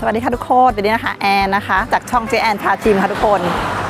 สวัสดีค่ะทุกคนเดี๋ยวนี้นะคะแอนนะคะ จากช่องเจแอนพาชิมค่ะทุกคน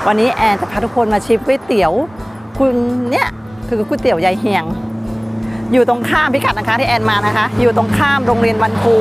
วันนี้แอนจะพาทุกคนมาชิมก๋วยเตี๋ยว คุณเนี่ยคือก๋วยเตี๋ยวยายเฮียง อยู่ตรงข้ามพิกัดนะคะที่แอนมานะคะ อยู่ตรงข้ามโรงเรียนวันครู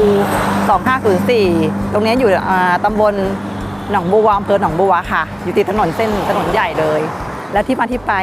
2504 ตรงนี้อยู่อ่าตำบลหนองบัวอำเภอหนองบัวค่ะ อยู่ติดถนนเส้นถนนใหญ่เลย และที่มาที่ไป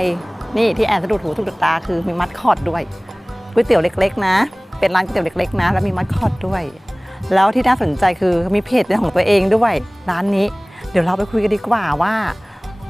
นี่ที่แอนสะดุดหูสะดุดตาคือมีมัดคอดด้วยก๋วยเตี๋ยวเล็ก ๆ นะ เป็นร้านก๋วยเตี๋ยวเล็กๆนะ แล้วมีมัดคอดด้วย แล้วที่น่าสนใจคือมีเพจของตัวเองด้วยร้านนี้ เดี๋ยวเราไปคุยกันดีกว่าว่า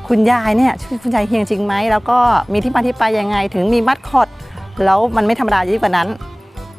คุณยายเนี่ยชื่อคุณยายเฮียงจริงไหมแล้วก็มีที่มาที่ไปยังไงถึงมีมัดคอดแล้วมันไม่ธรรมดายิ่งกว่านั้น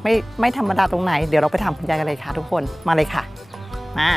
ไม่ไม่ธรรมดาตรงไหน เดี๋ยวเราไปถามคุณยายกันเลยค่ะ ทุกคนมาเลยค่ะมา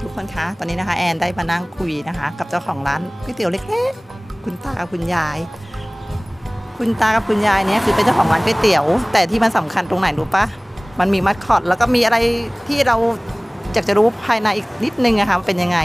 ทุกคนคะตอนนี้นะคะแอนได้มานั่งคุยนะคะ กับเจ้าของร้านก๋วยเตี๋ยวเล็กๆคุณตากับคุณยาย คุณตากับคุณยายเนี่ยคือเป็นเจ้าของร้านก๋วยเตี๋ยว แต่ที่มันสำคัญตรงไหนรู้ปะ มันมีมัดคอดแล้วก็มีอะไรที่เราอยากจะรู้ภายในอีกนิดนึงอะค่ะมันเป็นยังไง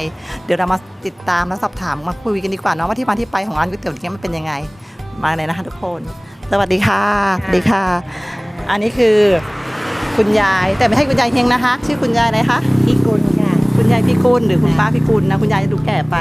เดี๋ยวเรามาติดตามและสอบถามมาคุยกันดีกว่าเนาะว่าที่มาที่ไปของร้านก๋วยเตี๋ยวเนี้มันเป็นยังไง มาเลยนะคะทุกคน สวัสดีค่ะสวัสดีค่ะ อันนี้คือคุณยายแต่ไม่ใช่คุณยายเฮงนะคะ ชื่อคุณยายอะไรคะพี่กุลค่ะ คุณยายพิกุลหรือคุณค่ะป้าพิกุลนะคุณยายจะดูแก่ไป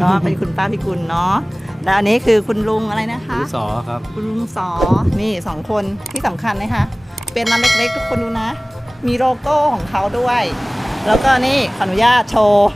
เนาะเป็นคุณป้าพิกุลเนาะแล้วอันนี้คือคุณลุงอะไรนะคะดินสอครับ คุณลุงสอนี่สองคนที่สำคัญนะคะ เป็นร้านเล็กๆ ทุกคนดูนะ มีโลโก้ของเขาด้วย แล้วก็นี่ขออนุญาตโชว์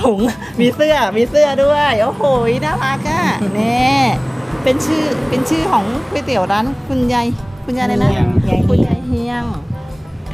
ถุงมีเสื้อมีเสื้อด้วยโอ้โหน่ารักอะนี่เป็นชื่อเป็นชื่อของก๋วยเตี๋ยวร้านคุณยายคุณยายอะไรนะเฮียงยายคุณเฮียยางยเฮียง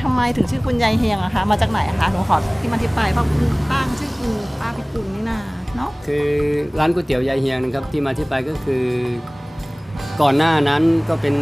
ทำไมถึงชื่อคุณยายเฮียงอะคะ มาจากไหนอะคะหนูขอที่มาที่ไปเพราะคุณป้าชื่อคุณป้าพิกุลนี่นาเนาะคือร้านก๋วยเตี๋ยวยายเฮียงนะครับที่มาที่ไปก็คือ ก่อนหน้านั้นก็เป็น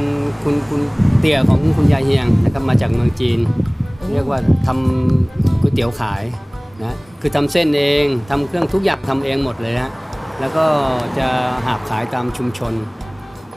คุณคุณเตี่ยของคุณยายเฮียงนะครับมาจากเมืองจีน เรียกว่าทำก๋วยเตี๋ยวขายนะคือทำเส้นเองทำเครื่องทุกอย่างทำเองหมดเลยฮะแล้วก็จะหาบขายตามชุมชน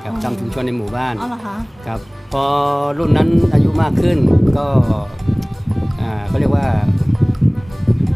ครับตามชุมชนในหมู่บ้านอ๋อเหรอคะ ครับพอรุ่นนั้นอายุมากขึ้นก็อ่าเขาเรียกว่า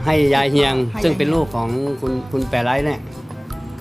ให้ยายเฮียงซึ่งเป็นลูกของคุณคุณแปรไร้เนี่ย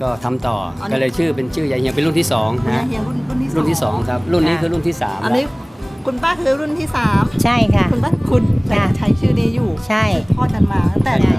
ก็ทำต่ออก็เลยชื่อเป็นชื่อยายเฮียงเป็นรุ่นที่สองคุณยายนะ เฮียงรุ่นรุ่นที่สองรุ่นที่สองครับ รุ่นนี้คือรุ่นที่สามอันนี้คุณป้าคือรุ่นที่สามใช่ค่ะ คุณป้าคุณแต่จ้ะใช้ชื่อนี้อยู่ใช่ ทอดกันมาตั้งแต่ใช่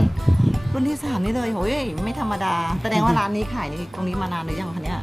รุ่นที่สามนี่เลยโอ้ยไม่ธรรมดาแสดงว่าร้านนี้ขายนี่ตรงนี้มานานหรือยังคะเนี่ย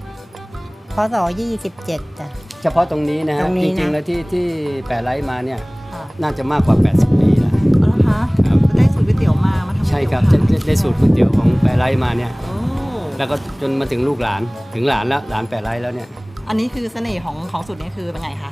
พศยี่สิบเจ็ดจ้ะ เฉพาะตรงนี้นะฮะตรงนี้จนะ ริงๆแล้วที่ที่แปรไร้มาเนี่ยค่ะน่าจะมากกว่า 80 ปีแล้ว เอาละคะครับ ได้สูตรก๋วยเตี๋ยวมามาทำใช่ครับก๋วยจะเตี๋ยวได้ได้สูตรก๋วยเตี๋ยวของแปรไร้มาเนี่ยโอ้ แล้วก็จนมาถึงลูกหลานถึงหลานแล้วหลานแปรไร้แล้วเนี่ย อันนี้คือเสน่ห์ของของสูตรนี้คือเป็นไงคะ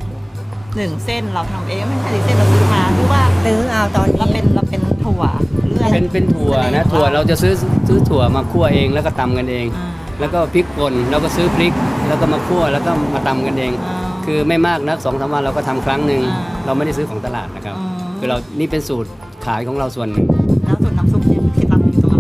หนึ่งเส้นเราทำเองไม่ใช่เส้นเราซื้อมาหรือว่าซื้อเอาตอนเรานี้เป็นเราเป็นถั่วหรืออะไรเป็นเป็นถั่วสนะห์ถั่วของเราจะซื้อซื้อถั่วมาคั่วเองแล้วก็ตำกันเอง อ่า แล้วก็พริกป่นเราก็ซื้อพริก แล้วก็มาคั่วแล้วก็มาตำกันเอง อ่าคือไม่มากนะสองสามวันเราก็ทำครั้งหนึ่งอ่าเราไม่ได้ซื้อของตลาดนะครับ อืม คือเรานี่เป็นสูตรขายของเราส่วนหนึ่งแล้วส่วนน้ำซุปเนี่ย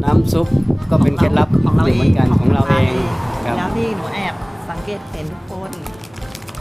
นั้นน้ำซุปก็เป็นเคล็ดลับของเราหนึ่งเหมือนกันของเราเองครับแล้วที่หนูแอบสังเกตเห็นทุกคน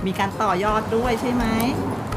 มีการต่อยอดด้วยใช่ไหม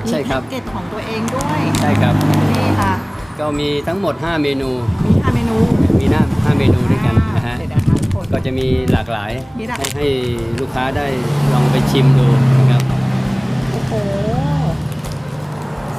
มีใช่ครับแพ็กเกจของตัวเองด้วยใช่ครับนี่ค่ะ ก็มีทั้งหมด 5 เมนูมีห้าเมนูมีหน้า5เมนูด้วยกันนะฮะเดี๋ยวนะคะทุกคนก็จะมีหลากหลายมีหลากให้ให้ลูกค้าได้ลองไปชิมดูนะครับโอ้โห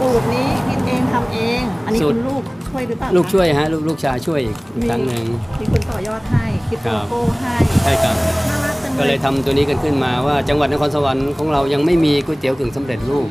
สูตรนี้คิดเองทำเอง อันนี้สูตคุรณลูกช่วยหรือเปล่าลูกคะช่วยฮะลูกลูกชายช่วยอีกครั้งหนึ่ง มีคนต่อยอดให้ คิดครัโลบ โก้ให้ใช่ครับ น่ารักจังก็เลเลยยทำตัวนี้กันขึ้นมาว่าจังหวัดนครสวรรค์ของเรายังไม่มีก๋วยเตี๋ยวกึ่งสำเร็จรูป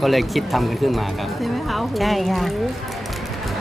ก็เลยคิดทำกันขึ้นมาครับใช่ไหมคะโอ้โหใช่ค่ะ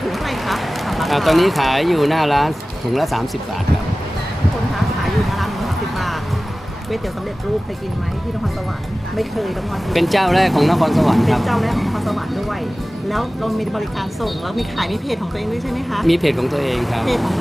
ถุงเท่าไหร่คะถามราคาอ่าตอนนี้ขายอยู่หน้าร้านถุงละ 30 บาทครับ ก๋วยเตี๋ยวสำเร็จรูปเคยกินไหมที่นครสวรรค์ไม่เคยต้องมาเป็นเจ้าแรกของนครสวรรค์เป็คนรับเจ้าแรกของนครสวรรค์ด้วย แล้วเรามีบริการส่งแล้วมีขายมีเพจของตัวเองด้วยใช่ไหมคะมีเพจของตัวเองครับ เพจของ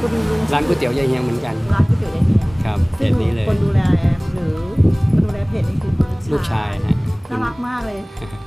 คุณลุงร้านก๋วยเตี๋ยวยายเฮียงเหมือนกันร้านก๋วยเตี๋ยวยายเฮียงครับเพซึ่งจนี้เลย คนดูแลหรือคนดูแลเพจนี่คือคุณลูกชายฮะ น่ารักมากเลย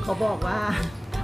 เขาบอกว่า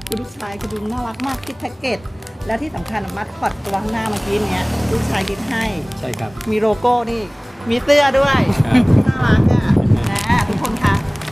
คุณลูกชายคุณลุงน่ารักมากคิดแพ็กเกจแล้วที่สำคัญมัดคอดตัวข้างหน้าเมื่อกี้เนี้ยลูกชายคิดให้ ใช่ครับ มีโลโก้นี่ มีเสื้อด้วยครับ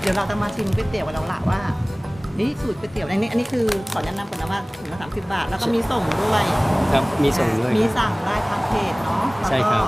ดี๋ยวเราจะมาชิมก๋วยเตี๋ยวกันแล้วล่ะว่านี่สูตรก๋วยเตี๋ยวอันนี้อันนี้คือขอแนะนำก่อนนะว่าถุงละสามสิบบาท แล้วก็มีส่งด้วยครับมีส่งด้วยมีครับ สั่งได้ทางเพจเนาะแล้วใช่ก็ครับ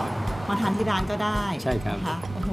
มาทานที่ร้านก็ได้ใช่ครับ นะคะโอ้โห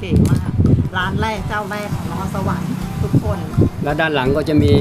เก๋มาก ร้านแรกเจ้าแรกของนครสวรรค์ทุกคน แล้วด้านหลังก็จะมี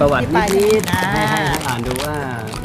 ประวัติที่ไปนิดอ่าๆให้ให้อ่านดูว่า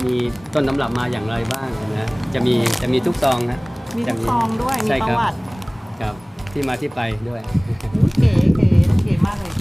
มีต้นตำรับมาอย่างไรบ้างนะจะมีจะมีทุกซองฮะมีจะทองด้วยมีใช่ประครับวัติ ครับที่มาที่ไปด้วย อุ๊ยเก๋เก๋เก๋มากเลย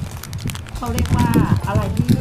เขาเรียกว่าอะไรที่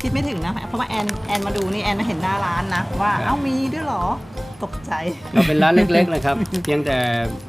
คิดไม่ถึงนะ เพราะว่าแอนแอนมาดูนี่แอนมาเห็นหน้าร้านนะว่าครับเอ้ามีด้วยเหรอตกใจ เราเป็นร้านเล็กๆนะครับ เพียงแต่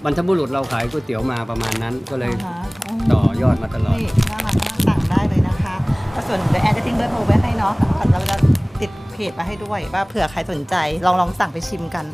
บรรพบุรุษเราขายก๋วยเตี๋ยวมาประมาณนั้นก็เลยอ่าฮะต่อยอดมาตลอด นี่น่ารักน่าสั่งได้เลยนะคะแล้วส่วนเดี๋ยวแอนจะทิ้งเบอร์โทรไว้ให้เนาะเราจะติดเพจมาให้ด้วยว่าเผื่อใครสนใจลองลองสั่งไปชิมกัน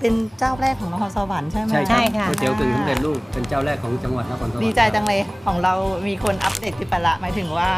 เป็นเจ้าแรกของนครสวรรค์ใช่ไหม ใช่ใช่ครับค่ะ ก๋วยเตี๋ยวกึ่งสำเร็จรูปเป็นเจ้าแรกของจังหวัดนครสวรรค์ดีใจจังเลยของเรามีคนอัปเดตขึ้นไปละหมายถึงว่า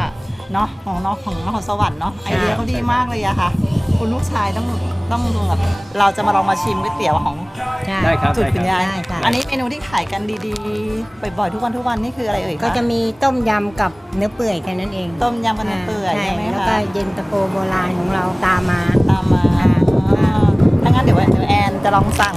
เนาะของนอกของนครสวรรค์เนาะไอเดียเขาดีมากเลยอะค่ะ คุณลูกชายต้องต้องแบบเราจะมาลองมาชิมก๋วยเตี๋ยวของใช่ ได้ครับจุดได้คุณครับยายได้ค่ะ อันนี้เมนูที่ขายกันดีๆบ่อยๆทุกวันทุกวันนี่คืออะไรเอ่ยคก็จะมีต้มยำกับเนื้อเปื่อยแค่นั้นเองต้มยำกันเปื่อยใช่ใช่ไหมแล้วคะก็เย็นตาโฟโบราณของเราตามมาตามมาอ่าถ้า งั้นเดี๋ยวเดี๋ยวแอนจะลองสั่ง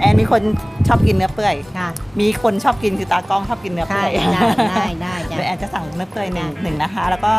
แอนมีคนชอบกินเนื้อเปื่อย ค่ะ มีคนชอบกินคือตากล้องชอบกินเนื้อใช่เปื่อยได้ได้ได้จ้ะ เดี๋ยวแอนจะสั่งเนื้อเปื่อยหนึ่งได้หนึ่งนะคะ แล้วก็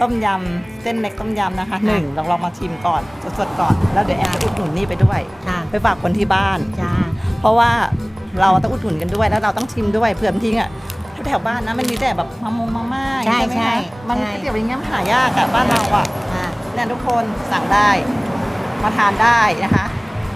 ต้มยำเส้นเล็กต้มยำนะคะหนึ่งลองลองมาชิมก่อนสดๆก่อน แล้วเดี๋ยวแอนจะอุดหนุนนี่ไปด้วย ค่ะไปฝากคนที่บ้าน จ้า เพราะว่าเราต้องอุดหนุนกันด้วยแล้วเราต้องชิมด้วยเผื่อทิ้งอะแถวๆบ้านนะมันมีแต่แบบมะมงมาม่าอย่างนี้ใช่ไหมใช่คะมันใช่ ก๋วยเตี๋ยวอย่างเงี้ยมันหายากอะบ้านเราอะค่ะ เนี่ยทุกคนสั่งได้ มาทานได้นะคะ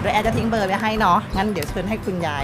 เดี๋ยวแอนจะทิ้งเบอร์ไว้ให้เนาะงั้นเดี๋ยวเชิญให้คุณยาย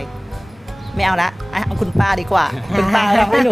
ไม่เอาละอะเอาคุณป้าดีกว่า คุณป้าทำให้หนู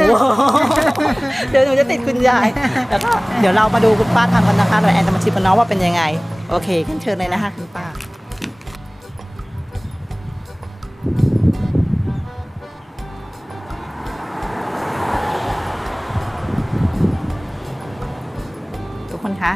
เดี๋ยวหนูจะติดคุณยายแล้วก็เดี๋ยวเรามาดูคุณป้าทำกันนะคะเดี๋ยวแอนจะมาชิมกันเนาะว่าเป็นยังไง โอเคงั้นเชิญเลยนะคะคุณป้าทุกคนคะ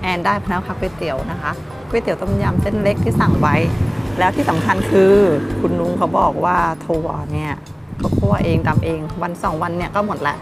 แอนได้พนักพักก๋วยเตี๋ยวนะคะ ก๋วยเตี๋ยวต้มยำเส้นเล็กที่สั่งไว้ แล้วที่สำคัญคือคุณลุงเขาบอกว่าถั่วเนี่ยเขาคั่วเองตำเองวันสองวันเนี่ยก็หมดละ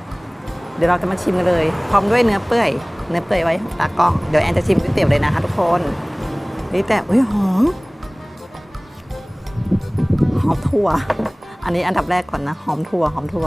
เดี๋ยวเราจะมาชิมกันเลย พร้อมด้วยเนื้อเปื่อย เนื้อเปื่อยไว้ของตากล้องเดี๋ยวแอนจะชิมก๋วยเตี๋ยวเลยนะคะทุกคนนี่แต่อุ้ยหอมหอมถั่ว อันนี้อันดับแรกก่อนนะหอมถั่วหอมถั่ว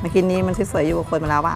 เมื่อกี้นี้มันสวยๆอยู่กับคนมาแล้วว่า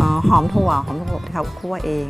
อ๋อหอมถั่วหอมถั่วที่เขาคั่วเอง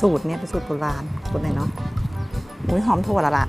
สูตรเนี่ยเป็นสูตรโบราณคนไหนเนาะอุ้ยหอมถั่วละละ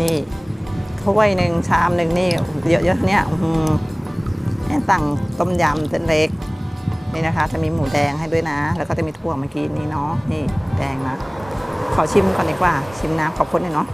นี่ถ้วยหนึ่งชามหนึ่งนี่เยอะๆเนี่ยอื้อหือแอนสั่งต้มยำเส้นเล็กนี่นะคะ จะมีหมูแดงให้ด้วยนะ แล้วก็จะมีถั่วเมื่อกี้นี้เนาะนี่แดงนะขอชิมก่อนดีกว่า ชิมน้ำขอบคุณหน่อยเนาะ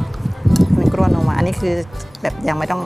มันกรวนออกมา อันนี้คือแบบยังไม่ต้อง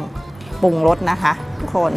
ปรุงรสนะคะ ทุกคน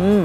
อืม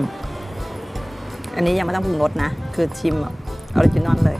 อันนี้ยังไม่ต้องปรุงรสนะ คือชิมแบบออริจินอลเลย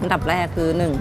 อันดับแรกคือหนึ่ง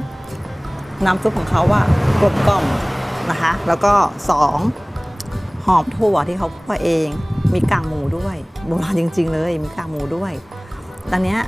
น้ำซุปของเขาว่ากลมกล่อมนะคะ แล้วก็สองหอมถั่วที่เขาคั่วเอง มีกากหมูด้วย โบราณจริง ๆ เลย มีกากหมูด้วยตอนเนี้ย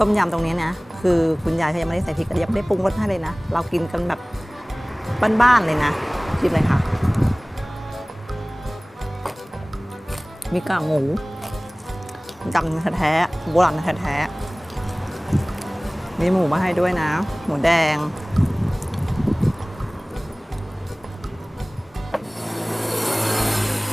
ต้มยำตรงนี้นะ คือคุณยายเขายังไม่ได้ใส่พริกกระเทียมไม่ได้ปรุงรสให้เลยนะ เรากินกันแบบบ้านๆเลยนะชิมเลยค่ะ มีกากหมูดำแท้ๆโบราณแท้ๆมีหมูมาให้ด้วยนะ หมูแดง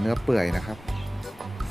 เนื้อเปื่อยนะครับ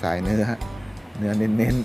สายเนื้อ เนื้อเน้น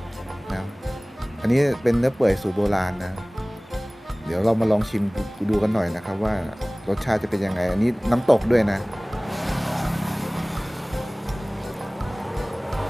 ๆนะ อันนี้เป็นเนื้อเปื่อยสูตรโบราณนะ เดี๋ยวเรามาลองชิมดูกันหน่อยนะครับ ว่ารสชาติจะเป็นยังไง อันนี้น้ำตกด้วยนะ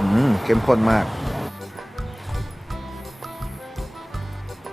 อืมเข้มข้นมาก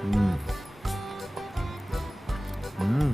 อืม อืม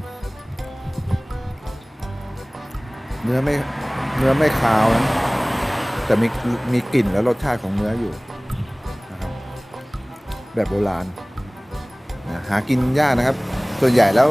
เนื้อไม่ เนื้อไม่คาวนะแต่มีมีกลิ่นและรสชาติของเนื้ออยู่ แบบโบราณนะหากินยากนะครับ ส่วนใหญ่แล้ว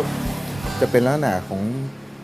จะเป็นลักษณะของ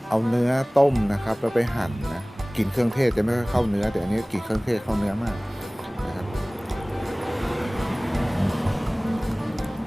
เอาเนื้อต้มนะครับแล้วไปหั่นนะกลิ่นเครื่องเทศจะไม่ค่อยเข้าเนื้อ แต่อันนี้กลิ่นเครื่องเทศเข้าเนื้อมากนะครับ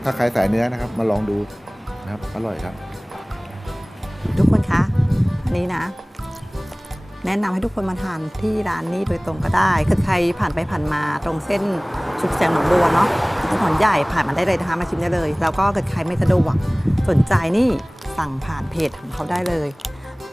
ถ้าใครสายเนื้อนะครับมาลองดูนะครับอร่อยครับ ทุกคนคะอันนี้นะ แนะนำให้ทุกคนมาทานที่ร้านนี้โดยตรงก็ได้คือใครผ่านไปผ่านมาตรงเส้นชุบแสงหนองบัวเนาะ ถนนใหญ่ผ่านมาได้เลยนะคะมาชิมได้เลย แล้วก็เกิดใครไม่สะดวกสนใจนี่สั่งผ่านเพจของเขาได้เลย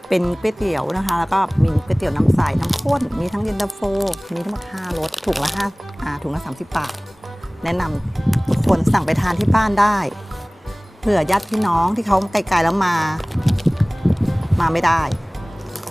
เป็นก๋วยเตี๋ยวนะคะ แล้วก็มีก๋วยเตี๋ยวน้ำใสน้ำข้นมีทั้งเย็นตาโฟ มีทั้งหมด5รสถุงละ5อ่าถุงละ30บาทแนะนำทุกคนสั่งไปทานที่บ้านได้เผื่อญาติพี่น้องที่เขาไกลๆแล้วมา มาไม่ได้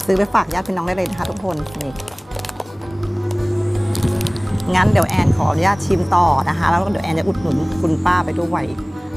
ซื้อไปฝากญาติพี่น้องได้เลยนะคะทุกคนนี่ งั้นเดี๋ยวแอนขออนุญาตชิมต่อนะคะ แล้วก็เดี๋ยวแอนจะอุดหนุนคุณป้าไปด้วย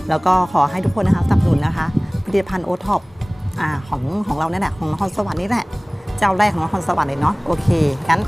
แล้วก็ขอให้ทุกคนนะคะสนับสนุนนะคะผลิตภัณฑ์โอท็อปอ่าของของเราเนี่ยแหละของนครสวรรค์นี่แหละเจ้าแรกของนครสวรรค์เลยเนาะโอเคงั้น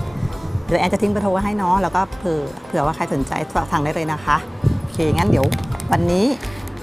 เดี๋ยวแอนจะทิ้งเบอร์โทรไว้ให้เนาะแล้วก็เผื่อเผื่อว่าใครสนใจสั่งได้เลยนะคะโอเคงั้นเดี๋ยววันนี้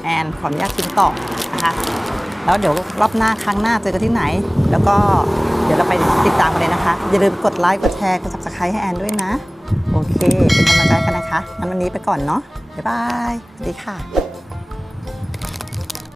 แอนขออนุญาตชิมต่อนะคะแล้วเดี๋ยวรอบหน้าครั้งหน้าเจอกันที่ไหน แล้วก็เดี๋ยวเราไปติดตามกันเลยนะคะ อย่าลืมกดไลค์กดแชร์กด subscribe ให้แอนด้วยนะ โอเค เป็นกำลังใจกันนะคะงั้นวันนี้ไปก่อนเนาะบ๊ายบาย สวัสดีค่ะ